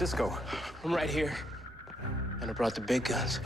Cisco? I'm right here. And I brought the big guns.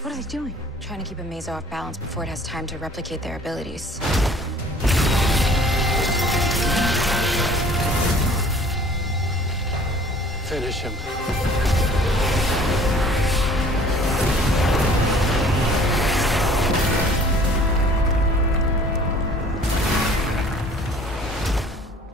What are they doing? Trying to keep a Amazo off balance before it has time to replicate their abilities. Finish him.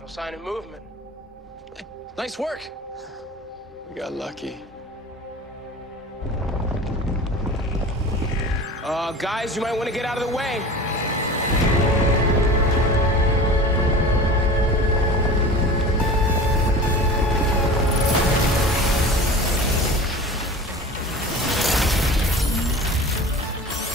No sign of movement. Nice work. We got lucky. Uh, guys, you might want to get out of the way.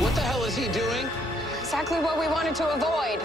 What the hell is he doing? Exactly what we wanted to avoid.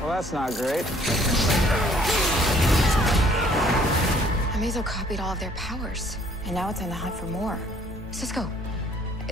Well, that's not great. Amazo copied all of their powers, and now it's on the hunt for more. Cisco,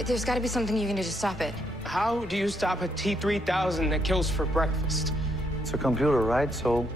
there's got to be something you can do to stop it. How do you stop a T-3000 that kills for breakfast? It's a computer, right? So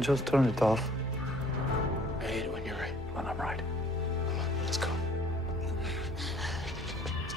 just turn it off. I hate it when you're right. When I'm right. Come on, Let's go.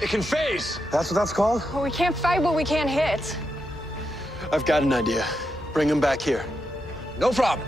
It can phase. That's what that's called? Well, we can't fight what we can't hit. I've got an idea. Bring him back here. No problem.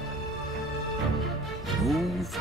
Move.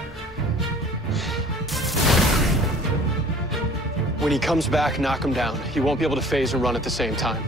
When he comes back, knock him down. He won't be able to phase and run at the same time.